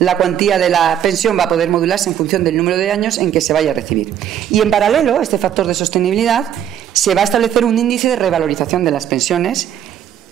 la cuantía de la pensión va a poder modularse en función del número de años en que se vaya a recibir. Y en paralelo, este factor de sostenibilidad, se va a establecer un índice de revalorización de las pensiones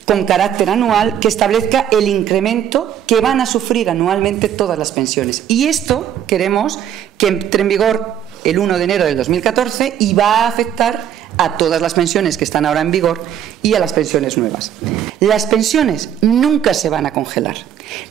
con carácter anual que establezca el incremento que van a sufrir anualmente todas las pensiones. Y esto queremos que entre en vigor el 1 de enero del 2014 y va a afectar a todas las pensiones que están ahora en vigor y a las pensiones nuevas. Las pensiones nunca se van a congelar.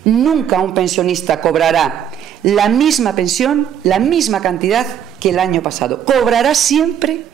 Nunca un pensionista cobrará la misma pensión, la misma cantidad que el año pasado. Cobrará siempre,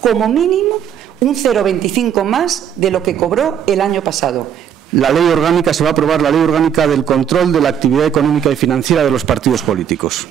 como mínimo, un 0,25 más de lo que cobró el año pasado. La ley orgánica se va a aprobar la ley orgánica del control de la actividad económica y financiera de los partidos políticos.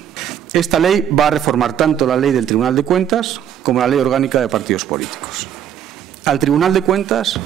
Esta ley va a reformar tanto la ley del Tribunal de Cuentas como la ley orgánica de partidos políticos. Al Tribunal de Cuentas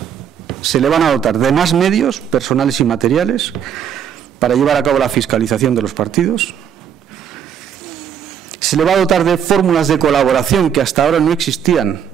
se le van a dotar de más medios personales y materiales para llevar a cabo la fiscalización de los partidos. Se le va a dotar de fórmulas de colaboración que hasta ahora no existían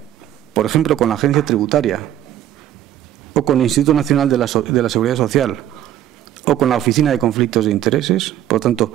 por ejemplo, con la Agencia Tributaria, o con el Instituto Nacional de la, Seguridad Social, o con la Oficina de Conflictos de Intereses. Por tanto,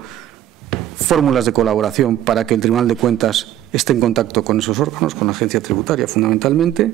fórmulas de colaboración para que el Tribunal de Cuentas esté en contacto con esos órganos, con la Agencia Tributaria fundamentalmente.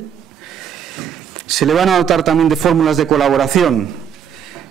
Se le van a dotar también de fórmulas de colaboración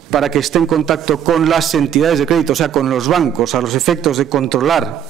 para que esté en contacto con las entidades de crédito, o sea, con los bancos, a los efectos de controlar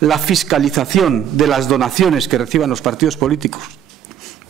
la fiscalización de las donaciones que reciban los partidos políticos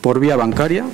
por vía bancaria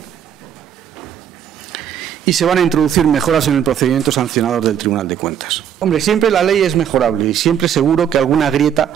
y se van a introducir mejoras en el procedimiento sancionador del Tribunal de Cuentas. Hombre, siempre la ley es mejorable y siempre seguro que alguna grieta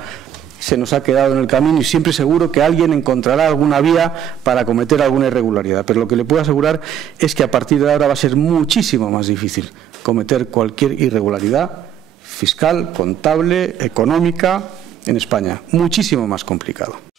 se nos ha quedado en el camino y siempre seguro que alguien encontrará alguna vía para cometer alguna irregularidad. Pero lo que le puedo asegurar es que a partir de ahora va a ser muchísimo más difícil cometer cualquier irregularidad fiscal, contable, económica en España. Muchísimo más complicado.